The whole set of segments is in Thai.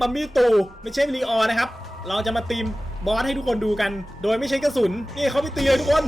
มัมมี่ตูไม่ใช่ลีออนนะครับ เราจะมาตีมบอสให้ทุกคนดูกัน โดยไม่ใช้กระสุน นี่เขาไปตีเลยทุกคน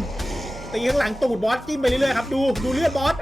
ตีข้างหลังตูดบอสจิ้มไปเรื่อยๆครับ ดูดูเลือดบอส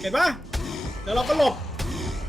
เห็นปะแล้วเราก็หลบ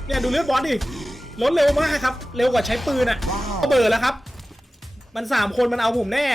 เนี่ยดูเลือดบอสดิลดเร็วมากครับ เร็วกว่าใช้ปืนอะก็เบิดแล้วครับ มันสามคนมันเอาผมแน่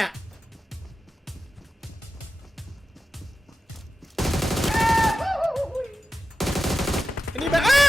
อันนี้แบบอ้า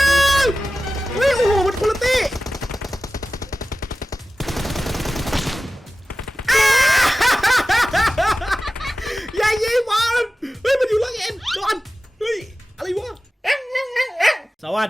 วเฮ้ยโอ้โห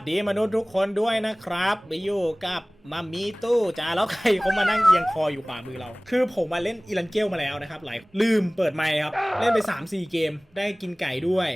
ดีมนุษย์ทุกคนด้วยนะครับไปอยู่กับมามีตู้จ้าแล้วใครเขามานั่งเอียงคออยู่ขวามือเรา คือผมมาเล่นอีลันเกลมาแล้วนะครับ หลายลืมเปิดไมค์ครับ เล่นไป 3-4 เกม ได้กินไก่ด้วย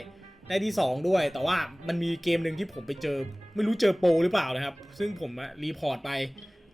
ได้ที่ 2 ด้วย แต่ว่ามันมีเกมหนึ่งที่ผมไปเจอ ไม่รู้เจอโปรหรือเปล่านะครับ ซึ่งผมอะรีพอร์ตไป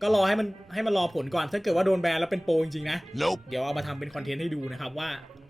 ก็รอให้มันให้มันรอผลก่อน ถ้าเกิดว่าโดนแบนแล้วเป็นโปรจริงๆนะ Nope. เดี๋ยวเอามาทำเป็นคอนเทนต์ให้ดูนะครับว่า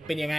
เป็นยังไง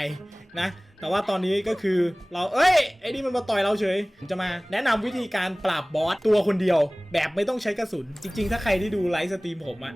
นะ แต่ว่าตอนนี้ก็คือเราเอ้ยไอ้นี่มันมาต่อยเราเฉยผมจะมาแนะนำวิธีการปราบบอสตัวคนเดียว แบบไม่ต้องใช้กระสุน จริง ๆ ถ้าใครที่ดูไลฟ์สตรีมผมอะ่ะ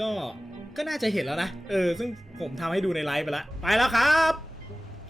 ก็ก็น่าจะเห็นแล้วนะ เออ ซึ่งผมทำให้ดูในไลฟ์ไปล้วไปแล้วครับ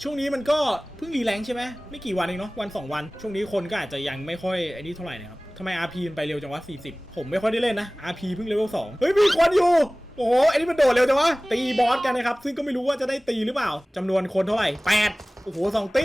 ช่วงนี้มันก็เพิ่งรีแลงใช่ไหมไม่กี่วันเองเนาะวัน 2 วัน ช่วงนี้คนก็อาจจะยังไม่ค่อยไอ้นี่เท่าไหร่นะครับทำไม RP มันไปเร็วจังวะ40 ผมไม่ค่อยได้เล่นนะ RP เพิ่งเลเวล2เฮ้ยมีคนอยู่ โอ้โหอ้นี่มันโดดเร็วจังวะ ตีบอสกันนะครับ ซึ่งก็ไม่รู้ว่าจะได้ตีหรือเปล่าจำนวนคนเท่าไหร่8โอ้โหสองตี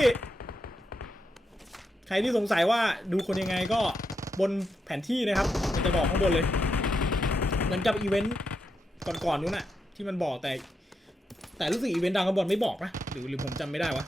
ใครที่สงสัยว่าดูคนยังไงก็บนแผนที่นะครับมันจะบอกข้างบนเลย เหมือนกับอีเวนต์ก่อนๆนู้นอะที่มันบอกแต่ แต่รู้สึกอีเวนต์ดังกับบอลไม่บอกนะหรือหรือผมจำไม่ได้วะ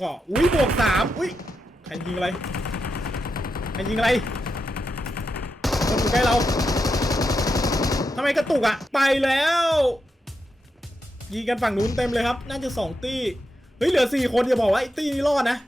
ก็อุ้ยบวกสามอุ้ยใครยิงอะไรใครยิงอะไรคนอยู่ใกล้เรา ไมกระตุกอะไปแล้วยิงกันฝั่งนู้นเต็มเลยครับ น่าจะสองตี้ เฮ้ยเหลือสี่คนอย่าบอกว่าไอ้ตี้นี่รอดนะ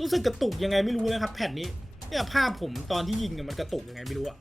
รู้สึกกระตุกยังไงไม่รู้นะครับ แผ่นนี้เนี่ยภาพผมตอนที่ยิงมันกระตุกยังไงไม่รู้อะ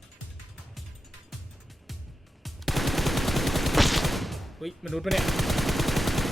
เฮ้ยมนุษย์ปะเนี่ย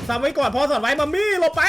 สามไว้ก่อนพอสอนไว้มัมมี่หลบไป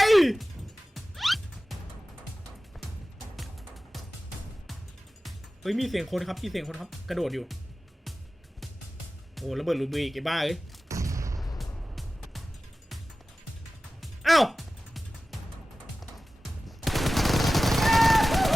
เฮ้ยมีเสียงคนครับมีเสียงคนครับ กระโดดอยู่ โอ้ระเบิดหลุดมืออีกไอ้บ้าเอ้ยอ้าว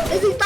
ไอ้สิงโต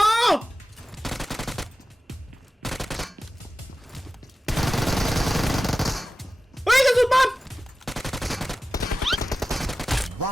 เฮ้ยกระสุนบอล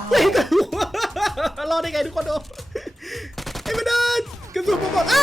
เฮ้ยกระสุน รอดได้ไงทุกคนดูไอ้มันเดินกระสุนบอลอ้า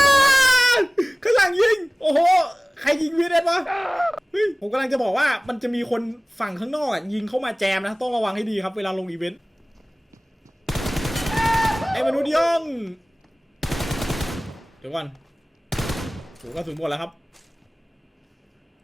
ข้างหลังยิง โอ้โห ใครยิงวีเดนวะเฮ้ยผมกำ ลังจะบอกว่ามันจะมีคนฝั่งข้างนอกอะยิงเข้ามาแจมนะต้องระวังให้ดีครับเวลาลงอีเวนต์ไอ้มนุษย์ย่องเดี๋ยวก่อนโหกระสุนหมดแล้วครับ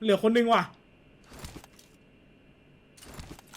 เหลือคนหนึงว่ะ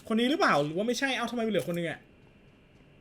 คนนี้หรือเปล่าหรือว่าไม่ใช่เอ้าทำไมเหลือคนนึงอะ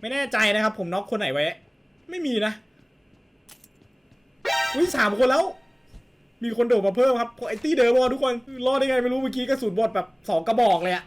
ไม่แน่ใจนะครับ ผมน็อกคนไหนไว้ ไม่มีนะอุ้ยสามคนแล้ว มีคนโดดมาเพิ่มครับพไอตี้เดิมวะทุกคนรอดได้ไงไม่รู้เมื่อกี้กระสุนบอดแบบสองกระบอกเลยอะ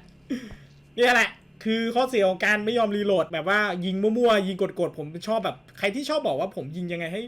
นี่แหละ คือข้อเสียของการไม่ยอมรีโหลดแบบว่ายิงมั่วๆยิงกดๆผมชอบแบบใครที่ชอบบอกว่าผมยิงยังไงให้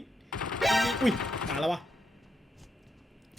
อุ้ยมาแล้ววะ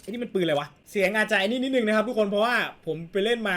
ไอ้นี่มันปืนอะไรวะเสียงอาจจะไอ้นี่นิดนึงนะครับทุกคนเพราะว่าผมไปเล่นมา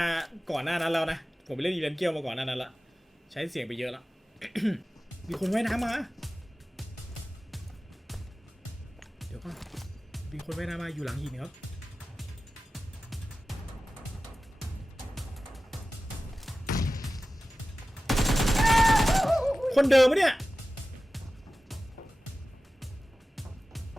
ก่อนหน้านั้นแล้วนะผมไปเล่นอีเลนเกียวมาก่อนหน้านั้นละใช้เสียงไปเยอะแล้วมีคนว่ายน้ำมา มีคนว่น้ำมาอยู่หลังหินครับคนเดิมปะเนี่ย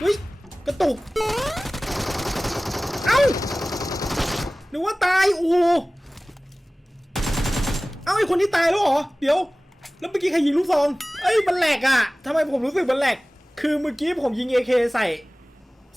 เฮ้ย กระตุก เอ้านึกว่าตาย โอ้เอ้าไอคนนี้ตายแล้วเหรอ เดี๋ยว แล้วเมื่อกี้ใครยิงลูกซอง เอ้ยมันแหลกอะทำไมผมรู้สึกมันแหลก คือเมื่อกี้ผมยิง AK ใส่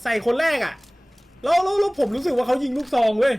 ใส่คนแรกอะแล้วแล้วแล้วผมรู้สึกว่าเขายิงลูกซองเว้ย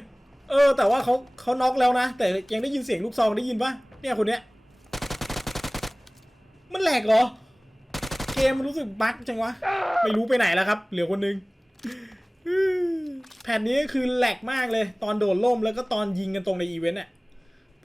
เออ แต่ว่าเขาเขาน็อกแล้วนะ แต่ยังได้ยินเสียงลูกซองได้ยินปะเนี่ยคนเนี้ย มันแหลกเหรอ เกมมันรู้สึกบั๊กจังวะ ไม่รู้ไปไหนแล้วครับ เหลือคนนึงแผ่นนี้คือแหลกมากเลย ตอนโดดล่มแล้วก็ตอนยิงกันตรงในอีเวนต์เนี่ย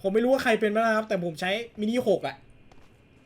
ผมไม่รู้ว่าใครเป็นบ้างนะครับ แต่ผมใช้มินิหกอะ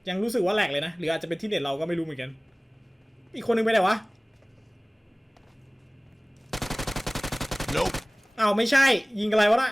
ยังรู้สึกว่าแหลกเลยนะ หรืออาจจะเป็นที่เน็ตเราก็ไม่รู้เหมือนกัน อีกคนหนึงไปไหนวะ Nope. อ้าวไม่ใช่ ยิงอะไรวะน่ะ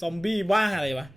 ซอมบี้บ้าอะไรวะ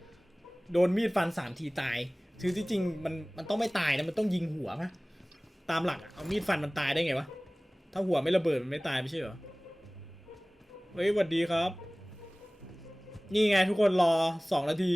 โดนมีดฟันสามทีตายคือที่จริงมันมันต้องไม่ตายนะมันต้องยิงหัวปะตามหลักอะเอามีดฟันมันตายได้ไงวะ ถ้าหัวไม่ระเบิดมันไม่ตายไม่ใช่เหรอ เฮ้ยสวัสดีครับ นี่ไงทุกคนรอสองนาที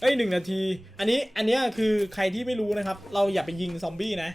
เอ้ยหนึ่งนาที อันนี้อันเนี้ยคือใครที่ไม่รู้นะครับ เราอย่าไปยิงซอมบี้นะ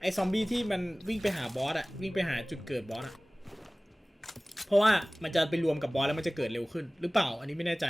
ไอซอมบี้ที่มันวิ่งไปหาบอสอะวิ่งไปหาจุดเกิดบอสอะเพราะว่ามันจะไปรวมกับบอสแล้วมันจะเกิดเร็วขึ้น หรือเปล่า อันนี้ไม่แน่ใจ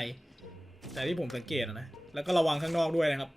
แต่ที่ผมสังเกตนะ แล้วก็ระวังข้างนอกด้วยนะครับ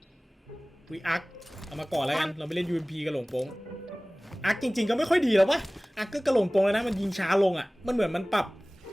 วิอักเอามาก่อนแล้วกัน เราไม่เล่น UMP กระหลงโป้งอักจริง ๆ ก็ไม่ค่อยดีแล้ววะอักก็กระหลงโป้งแล้วนะ มันยิงช้าลงอะมันเหมือนมันปรับ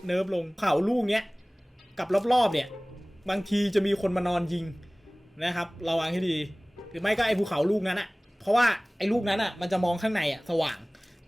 เนิร์ฟลงเข่าลูกเนี้ยกับรอบๆเนี่ย บางทีจะมีคนมานอนยิงนะครับระวังให้ดีหรือไม่ก็ไอ้ภูเขาลูกนั้นอะเพราะว่าไอ้ลูกนั้นอะมันจะมองข้างในอะสว่าง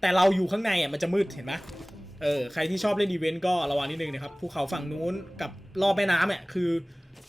แต่เราอยู่ข้างในอะมันจะมืดเห็นไหมเออใครที่ชอบเล่นอีเวนต์ก็ระวังนิดนึงนะครับภูเขาฝั่งนู้นกับรอบแม่น้ำเนี่ยคือ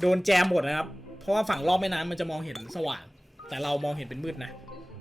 โดนแจมหมดนะครับ เพราะว่าฝั่งรอบแม่น้ำมันจะมองเห็นสว่าง แต่เรามองเห็นเป็นมืดนะ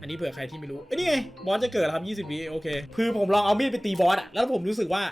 อันนี้เผื่อใครที่ไม่รู้เอ้ยนี่ไงบอสจะเกิดครับ 20วิโอเค คือผมลองเอามีดไปตีบอสอะแล้วผมรู้สึกว่า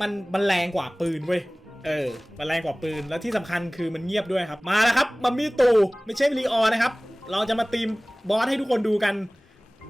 มันมันแรงกว่าปืนเว้ย เออมันแรงกว่าปืน แล้วที่สำคัญคือมันเงียบด้วยครับ มาแล้วครับมัมมี่ตูไม่ใช่ลีออนนะครับ เราจะมาตีมบอสให้ทุกคนดูกัน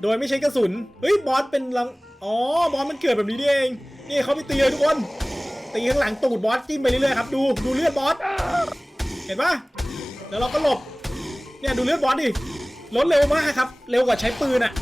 โดยไม่ใช้กระสุน เฮ้ยบอสเป็นลัง อ๋อบอสมันเกิดแบบนี้เอง นี่เขาไปตีเลยทุกคน ตีข้างหลังตูดบอสจิ้มไปเรื่อยๆครับ ดูดูเลือดบอส เห็นปะแล้วเราก็หลบ เนี่ยดูเลือดบอสดิ ลดเร็วมากครับ เร็วกว่าใช้ปืนอะ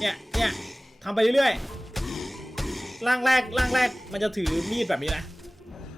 เนี่ยเนี่ยทำไปเรื่อยๆร่างแรกร่างแรกมันจะถือมีดแบบนี้นะ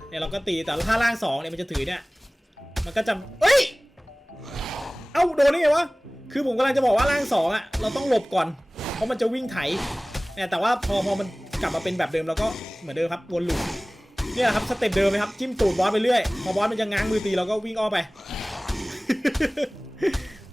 เนี่ยเราก็ตีแต่ถ้าร่างสองเนี่ยมันจะถือเนี่ย มันก็จะเอ้ย เอ้าโดนนี่ไงวะ คือผมกำลังจะบอกว่าร่างสองอะเราต้องหลบก่อน เพราะมันจะวิ่งไถเนี่ยแต่ว่าพอพอมันกลับมาเป็นแบบเดิมเราก็เหมือนเดิมครับวนลูปเนี่ยครับสเต็ปเดิมเลยครับจิ้มตูดบอสไปเรื่อยพอบอสมันจะง้างมือตีเราก็วิ่งอ้อมไป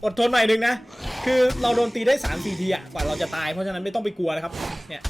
อดทนหน่อยหนึงนะ คือเราโดนตีได้3ามสี่ทีอะกว่าเราจะตายเพราะฉะนั้นไม่ต้องไปกลัวนะครับ เนี่ย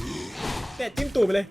เนี่ยจิ้มตูดไปเลย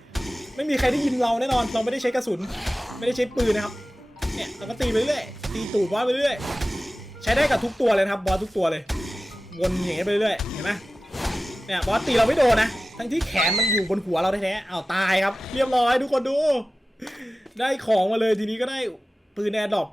ไม่มีใครได้ยินเราแน่นอน เราไม่ได้ใช้กระสุน ไม่ได้ใช้ปืนนะครับ เนี่ยเราก็ตีไปเรื่อยตีตูดบอสไปเรื่อยใช้ได้กับทุกตัวเลยนะครับบอสทุกตัวเลย วนอย่างเงี้ยไปเรื่อยเห็นไหมเนี่ยบอสตีเราไม่โดนนะทั้งที่แขนมันอยู่บนหัวเราแท้ๆเอ้าตายครับ เรียบร้อยทุกคนดู ได้ของมาเลยทีนี้ก็ได้ปืนแอร์ดรอป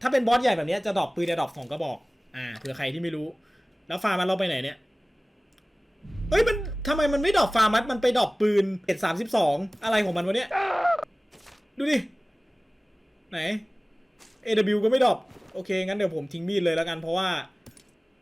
ถ้าเป็นบอสใหญ่แบบนี้จะดรอปปืนแอร์ดรอปสองกระบอก อ่าเผื่อใครที่ไม่รู้ แล้วฟาร์มันเราไปไหนเนี่ยเฮ้ยมันทำไมมันไม่ดรอปฟาร์มัสมันไปดรอปปืนเอ็ดสามสิบสองอะไรของมันวะเนี่ย ดูดิ ไหน AW ก็ไม่ดรอปโอเค งั้นเดี๋ยวผมทิ้งมีดเลยแล้วกัน เพราะว่า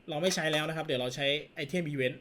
เราไม่ใช้แล้วนะครับ เดี๋ยวเราใช้ไอเทมอีเวนต์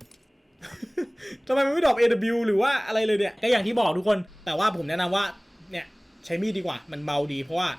ทำไมมันไม่ดรอป AW หรือว่าอะไรเลยเนี่ย ก็อย่างที่บอกทุกคน แต่ว่าผมแนะนำว่า เนี่ย ใช้มีดดีกว่า มันเบาดี เพราะว่า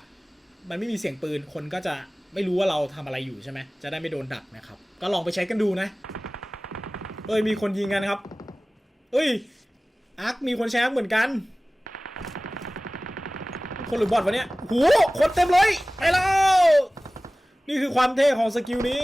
มันไม่มีเสียงปืน คนก็จะไม่รู้ว่าเราทำอะไรอยู่ใช่ไหม จะได้ไม่โดนดักนะครับ ก็ลองไปใช้กันดูนะ เอ้ย มีคนยิงกันครับ เอ้ยอาร์คมีคนแชร์เหมือนกัน คนหรือบอทวะเนี่ยโหคนเต็มเลยไปแล้วนี่คือความเท่ของสกิลนี้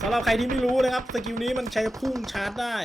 สำหรับใครที่ไม่รู้นะครับสกิลนี้มันใช้พุ่งชาร์จได้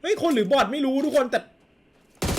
เฮ้ยคนหรือบอทไม่รู้ทุกคนแต่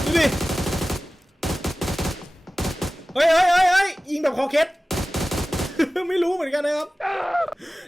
ดูดิเฮ้ยเฮ้ยเฮ้ยเฮ้ยยิงแบบคอเคสไม่รู้เหมือนกันนะครับ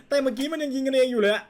แต่เมื่อกี้มันยังยิงกันเองอยู่เลยอะ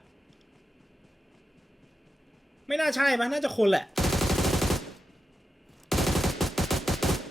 ไม่น่าใช่มั้ยน่าจะคนแหละ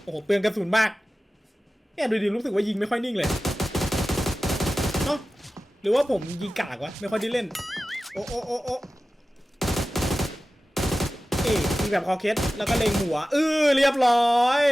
โอ้โหเปลืองกระสุนมากเนี่ยดูดิรู้สึกว่ายิงไม่ค่อยนิ่งเลยเนาะหรือว่าผมยิงกากวะไม่ค่อยได้เล่น โอ้โอ้โอ้โอ้เอ้ยยิงแบบคอเคสแล้วก็เล็งหัวเออเรียบร้อย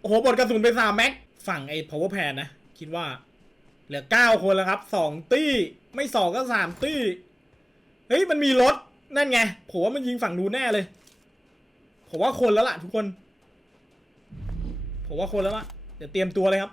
โอ้โหบดกระสุนไปสามแม็กฝั่งไอ้ power pan นะ คิดว่า เหลือเก้าคนแล้วครับสองตี้ ไม่สองก็สามตี้ เฮ้ย มันมีรถ นั่นไง ผมว่ามันยิงฝั่งนู้นแน่เลย ผมว่าคนแล้วล่ะ ทุกคน ผมว่าคนแล้วล่ะ เดี๋ยวเตรียมตัวเลยครับ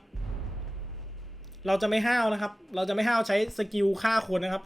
เราจะไม่ห้าวนะครับ เราจะไม่ห้าวใช้สกิลฆ่าคนนะครับ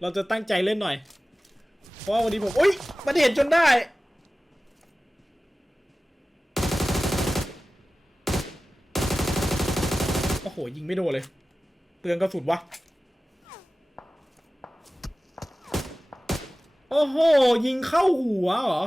เราจะตั้งใจเล่นหน่อย เพราะว่าวันนี้ผมอุ้ยประเด็นจนได้โอ้โหยิงไม่โดนเลยเปลืองกระสุนวะ โอ้โห ยิงเข้าหัวเหรอ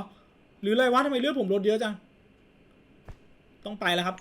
หรืออะไรวะทำไมเลือดผมลดเยอะจัง ต้องไปแล้วครับ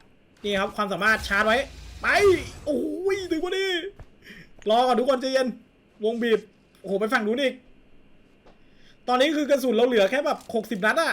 นี่ครับความสามารถชาร์จไว้ ไป โอ้ยถึงพอดีรอก่อนทุกคนใจเย็น วงบีบ โอ้โห ไปฝั่งนู้นอีก ตอนนี้คือกระสุนเราเหลือแค่แบบหกสิบนัดอะ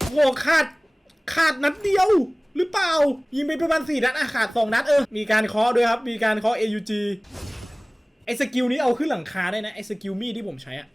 โอ้โหขาด ขาดนัดเดียว หรือเปล่า ยิงไปประมาณสี่นัดอะขาดสองนัดเออ มีการเคาะด้วยครับ มีการเคาะ AUG ไอ้สกิลนี้เอาขึ้นหลังคาได้นะไอ้สกิลมีดที่ผมใช้อะ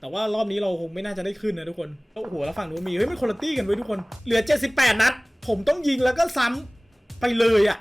แต่ว่ารอบนี้เราคงไม่น่าจะได้ขึ้นนะทุกคนโอ้โหแล้วฝั่งนู้นมี เฮ้ยมันคนละตี้กันเว้ยทุกคน เหลือ 78 นัด ผมต้องยิงแล้วก็ซ้ำไปเลยอะ่ะ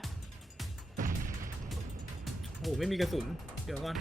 โอ้โห ไม่มีกระสุน เดี๋ยวก่อน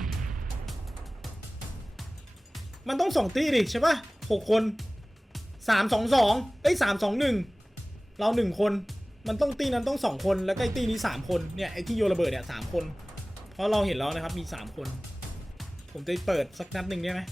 มันต้องสองตี้ดิใช่ปะหกคนสามสองสองเอ้ยสามสองหนึ่ง เราหนึ่งคนมันต้องตี้นั้นต้องสองคนแล้วก็ไอ้ตี้นี้สามคนเนี่ยไอ้ที่โยนระเบิดเนี่ยสามคน เพราะเราเห็นแล้วนะครับมีสามคน ผมจะเปิดสักนัดหนึ่งได้ไหม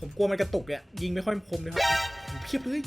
ผมกลัวมันกระตุกเนี่ยยิงไม่ค่อยคมเลยครับผมเพียบเลย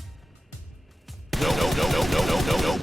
No, no, no, no, no, no, no, no.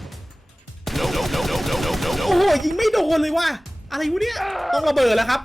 No, no, no, no, no, no, no, โอ้ no. โหยิงไม่โดนเลยว่ะอะไรวะเนี่ยต้องระเบิดแล้วครับ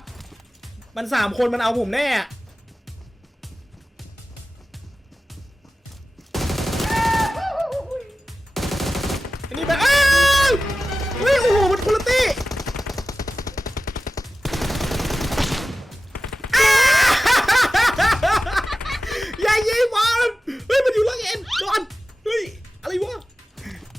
มันสามคนมันเอาผมแน่อัน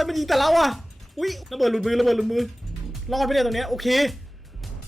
ไมมันยิงแต่เราอะอุ้ยระเบิดหลุดมือระเบิดหลุดมือรอดไปเนี่ยตรงเนี้ยโอเค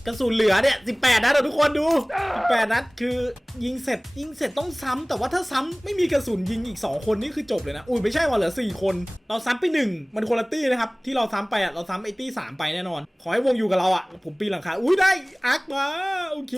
กระสุนเหลือเนี่ย18นัดอะทุกคนดู18นัดคือยิงเสร็จยิงเสร็จต้องซ้ำแต่ว่าถ้าซ้ำไม่มีกระสุนยิงอีก 2 คนนี่คือจบเลยนะ อุ้ยไม่ใช่ว่าเหลือ 4 คน เราซ้ำไป 1 มันคนละตี้นะครับ ที่เราซ้ำไปอะเราซ้ำไอตี้3ไปแน่นอน ขอให้วงอยู่กับเราอะ ผมปีนหลังคาอุ้ยได้อาร์คมาโอเค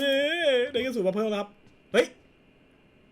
ได้กระสุนมาเพิ่มแล้วครับ เฮ้ย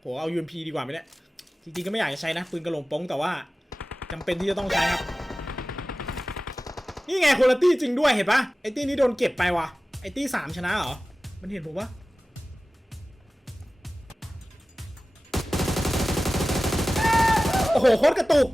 โหเอา UMP ดีกว่าไหมเนี่ยจริงๆก็ไม่อยากจะใช้นะปืนกระโหลกป้งแต่ว่าจำเป็นที่จะต้องใช้ครับ นี่ไงคุณตี้จริงด้วยเห็นปะไอตี้นี้โดนเก็บไปว่ะไอตี้สามชนะเหรอ มันเห็นผมปะโอ้โหโคตรกระตุก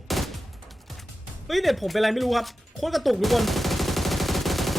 เฮ้ยเน็ตผมเป็นไรไม่รู้ครับ โคตรกระตุกทุกคน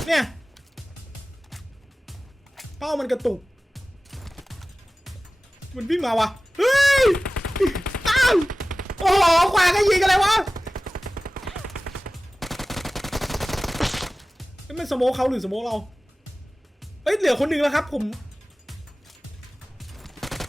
เนี่ย เป้ามันกระตุก มันวิ่งมาวะเฮ้ยอ้าวโอ้โหขวาก็ยิงอะไรวะนี่ มันสโมกเขาหรือสโมกเรา เอ้ยเหลือคนหนึ่งแล้วครับผม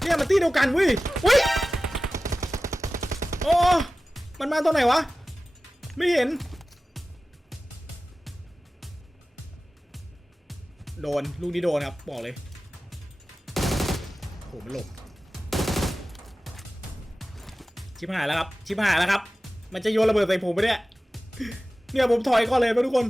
เนี่ยมันตีเดียวกันเว้ยเว้ยโอ้มันมาตอนไหนวะ ไม่เห็น โดน ลูกนี้โดนครับ บอกเลยโหมันหลบ ชิบหายแล้วครับ ชิบหายแล้วครับ มันจะโยนระเบิดใส่ผมไปเนี่ย เนี่ยผมถอยก่อนเลยนะทุกคน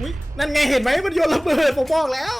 อุ้ยนั่นไงเห็นไหมมันโยนระเบิดผมบอกแล้ว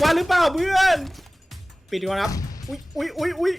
ว่าหรือเปล่าเพื่อน ปิดก่อนครับ อุ้ยอุ้ยอุ้ยอุ้ย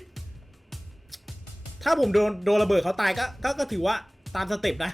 ถ้าผมโดนโดนระเบิดเขาตายก็ก็ก็ถือว่าตามสเต็ปนะ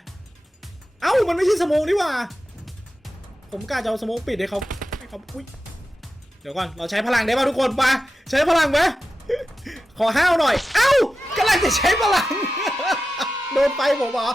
เอ้ามันไม่ใช่สมองนี่หว่า ผมกล้าจะเอาสมองปิดให้เขาให้เขาอุ้ยเดี๋ยวก่อนเราใช้พลังได้ป่ะทุกคนมาใช้พลังไหมขอห้าวหน่อย เอ้ากำลังจะใช้พลัง โดนไปผมเหรอ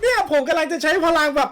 เนี่ยผมกำลังจะใช้พลังแบบ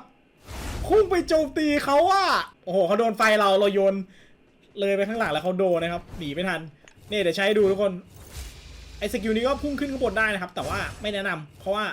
พุ่งไปโจมตีเขาอะโอ้โหเขาโดนไฟเราเราโยนเลยไปข้างหลังแล้วเขาโดนนะครับหนีไม่ทันนี่เดี๋ยวใช้ดูทุกคนไอ้สกิลนี้ก็พุ่งขึ้นข้างบนได้นะครับ แต่ว่าไม่แนะนำเพราะว่า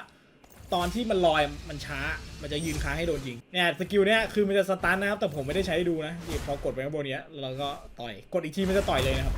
ตอนที่มันลอยมันช้ามันจะยืนค้างให้โดนยิงเนี่ยสกิลเนี้ยคือมันจะสตันนะครับ แต่ผมไม่ได้ใช้ให้ดูนะนี่พอกดไปข้างบนเนี้ยแล้วก็ต่อยกดอีกทีมันจะต่อยเลยนะครับ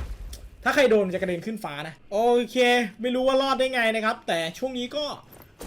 ถ้าใครโดนจะกระเด็นขึ้นฟ้านะ โอเค ไม่รู้ว่ารอดได้ไงนะครับ แต่ช่วงนี้ก็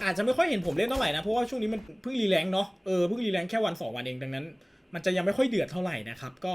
อาจจะไม่ค่อยเห็นผมเล่นเท่าไหร่นะ เพราะว่าช่วงนี้มันเพิ่งรีแลงค์เนาะเออเพิ่งรีแลงค์แค่วันสองวันเองดังนั้น มันจะยังไม่ค่อยเดือดเท่าไหร่นะครับ ก็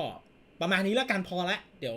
ประมาณนี้แล้วกันพอละ เดี๋ยว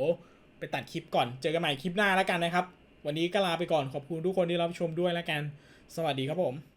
ไปตัดคลิปก่อนเจอกันใหม่คลิปหน้าแล้วกันนะครับ วันนี้ก็ลาไปก่อนขอบคุณทุกคนที่รับชมด้วยแล้วกัน สวัสดีครับผม